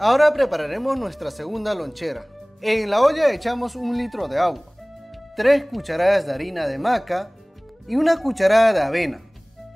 Ahora prepararemos nuestra segunda lonchera. En la olla echamos un litro de agua, 3 cucharadas de harina de maca y una cucharada de avena,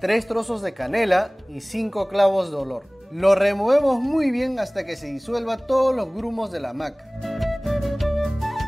3 trozos de canela y 5 clavos de olor. Lo removemos muy bien hasta que se disuelva todos los grumos de la maca.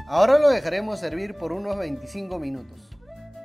Ahora lo dejaremos servir por unos 25 minutos.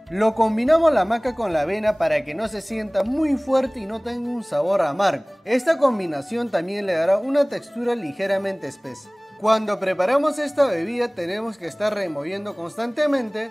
Lo combinamos la maca con la avena para que no se sienta muy fuerte y no tenga un sabor amargo. Esta combinación también le dará una textura ligeramente espesa. Cuando preparamos esta bebida tenemos que estar removiendo constantemente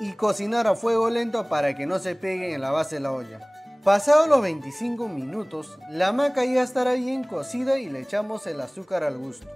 y cocinar a fuego lento para que no se pegue en la base de la olla. Pasados los 25 minutos, la maca ya estará bien cocida y le echamos el azúcar al gusto.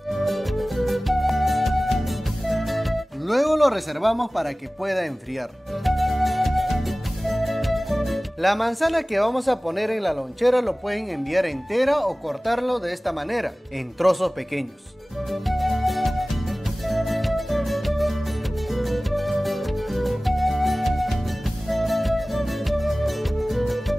Luego lo reservamos para que pueda enfriar. La manzana que vamos a poner en la lonchera lo pueden enviar entera o cortarlo de esta manera, en trozos pequeños.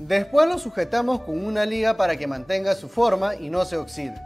Después lo sujetamos con una liga para que mantenga su forma y no se oxide.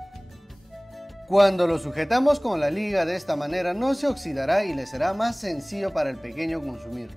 Cuando lo sujetamos con la liga de esta manera no se oxidará y le será más sencillo para el pequeño consumirlo.